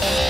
Yeah.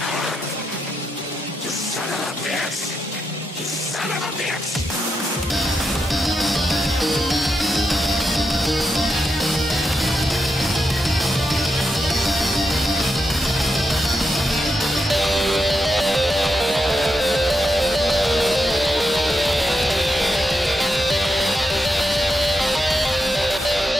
You son of a bitch! You son of a bitch!